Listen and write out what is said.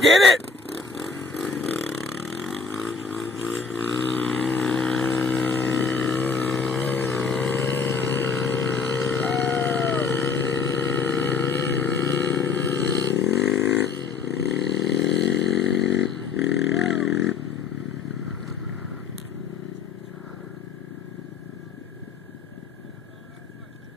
Get it?